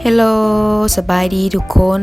เฮลโลสบายดีทุกคน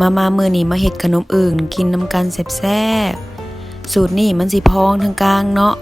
มามามือนี้มาเฮ็ดขนมอื่นกินน้ำกันแซ่บๆสูตรนี่มันสิพองทั้งกลางเนาะ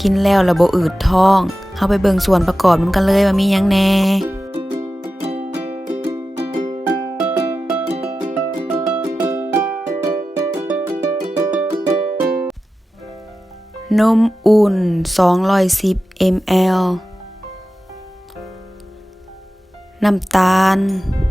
กินแล้วระบบอืดท้องเฮาไปเบิ่งส่วนประกอบนํกันเลยว่ามียังแน่นมอุ่น 210 ml น้ำตาล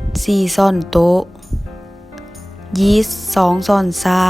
4 ช้อนโต๊ะ ยีสต์2ช้อนชา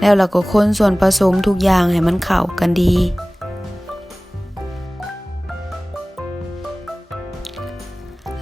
แล้วเราก็คนส่วนผสมทุกอย่างให้มันเข้ากันดี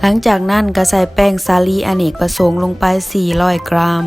หลังจากนั้นก็ใส่แป้งสาลีอเนกประสงค์ลงไป 400 กรัม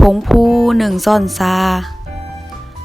ผงพูหนึ่งซ่อนซา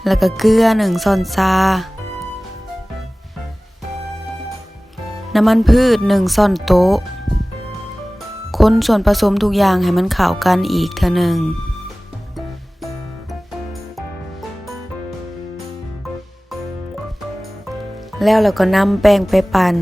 แล้วก็เกลือหนึ่งซ่อนซา น้ำมันพืชหนึ่งซ่อนโต๊ะ คนส่วนผสมทุกอย่างให้มันเข้ากันอีกเท่านึงแล้วเราก็นำแป้งไปปั่น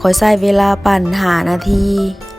คอยใส่เวลาปั่นหานาที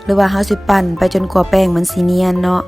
หรือว่าเฮาสิปั่นไปจนกว่าแป้งมันสิเนียนเนาะ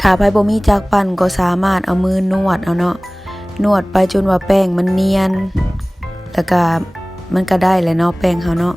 ถ้าไผบ่มีจักปั่นก็สามารถเอามือนวดเอาเนาะ นวดไปจนว่าแป้งมันเนียน แล้วก็มันก็ได้แหละเนาะแป้งเฮาเนาะ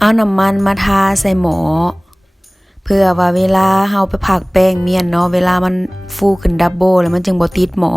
เอาน้ำมันมาทาใส่หมอ เพื่อว่าเวลาเฮาไปผักแป้งเมียนเนาะเวลามันฟูขึ้นดับเบิลแล้วมันจึงบ่ติดหมอ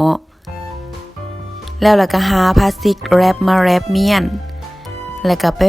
แล้วเราก็หาพลาสติกแรปมาแรปเมียน แล้วก็ไป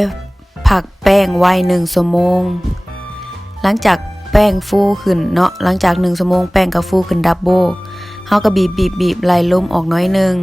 ผักแป้งไว้1ชั่วโมง หลังจากแป้งฟูขึ้นเนาะหลังจาก1ชั่วโมงแป้งก็ฟูขึ้นดับเบิลเฮาก็บีบบีบบีบไล่ลมออกน้อยหนึง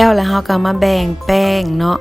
แล้วแล้วเราก็มาแบ่งแป้งเนาะ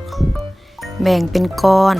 แบ่งเป็นก้อน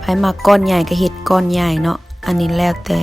ไผมาก้อนใหญ่ก็เฮ็ดก้อนใหญ่เนาะอันนี้แล้วแต่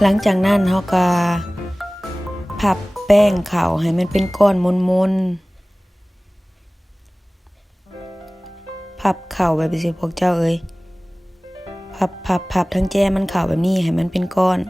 หลังจากนั้นเราก็พับแป้งเขาให้มันเป็นก้อนมนๆพับเข่าแบบสิพวกเจ้าเอ้ยพับพับพับทั้งแจ้มันเข่าแบบนี้ให้มันเป็นก้อน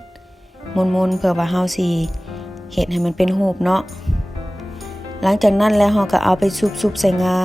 มุนๆเพื่อว่าเฮาสิเฮ็ดให้มันเป็นรูปเนาะหลังจากนั้นแล้วเฮาก็เอาไปซุบๆใส่งา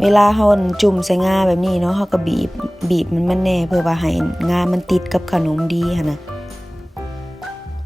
เวลาเฮาจุ่มใส่งาแบบนี้เนาะเฮาก็บีบบีบมันมันแน่ เพื่อว่าให้งามันติดกับขนมดีหั่นน่ะ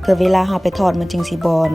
เพื่อเวลาเฮาไปทอดมันจึงสิบอน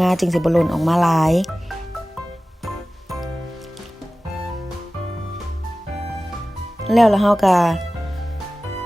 งาจึงสิบ่หล่นออกมาหลายแล้วแล้วเฮาก็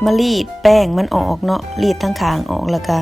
มารีดแป้งมันออกเนาะรีดทั้งขางออกแล้วก็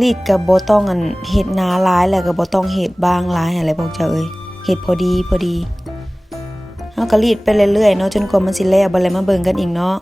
รีดกับบ่ต้องอันเฮ็ดหนาหลายแล้วก็บ่ต้องเฮ็ดบางหลายอะไรพวกเจ้าเอ้ยเฮ็ดพอดีพอดีเฮาก็รีดไปเรื่อยๆเนาะจนกว่ามันสิแล้วบ่แล้วมาเบิ่งกันอีกเนาะ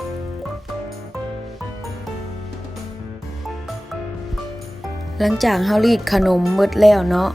หลังจากเฮารีดขนมหมดแล้วเนาะ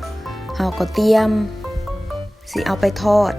เฮาก็เตรียมสิเอาไปทอด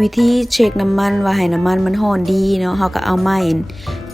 วิธีเช็คน้ำมันว่าให้น้ำมันมันห่อนดีเนาะเฮาก็เอาไม้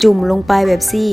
จุ่มลงไปแบบซี่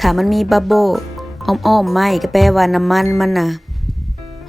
ถ้ามันมีบับเบิลอ้อมๆไม้ก็แปลว่าน้ำมันมันน่ะ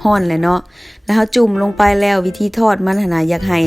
ห่อนแหละเนาะแล้วเฮาจุ่มลงไปแล้ววิธีทอดมันหนน่ะอยากให้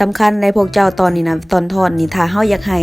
สำคัญในพวกเจ้าตอนนี้นะตอนทอดนี่ถ้าเฮาอยากให้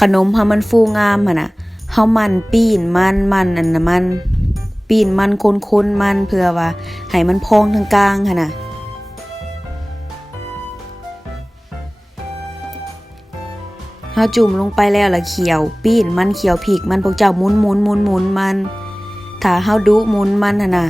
ขนมเฮามันฟูงามหั่นน่ะเฮามันปีนมันมันอันน่ะมันปีนมันคนๆมันเพื่อว่าให้มันพองทั้งกลางหั่นน่ะ เฮาจุ่มลงไปแล้วละเขียว ปีนมันเขียวผิกมันพวกเจ้ามุนมุนมุนมุนมัน ถ้าเฮาดุมุนมันหั่นน่ะ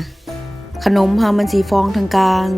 ขนมเฮามันสีฟองทางกลาง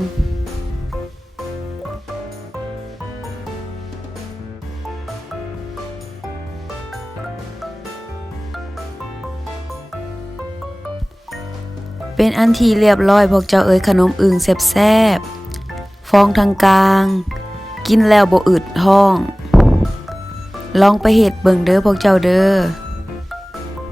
เป็นอันทีเรียบร้อยพวกเจ้าเอ๋ยขนมอึ่งแซ่บๆฟองทางกลาง กินแล้วบ่อึดท้อง ลองไปเห็ดเบิ่งเด้อพวกเจ้าเด้อ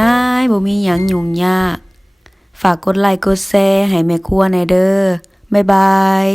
ง่ายๆบ่มีหยังยุ่งยาก ฝากกดไลค์กดแชร์ให้แม่ครัวหน่อยเด้อบ๊ายบาย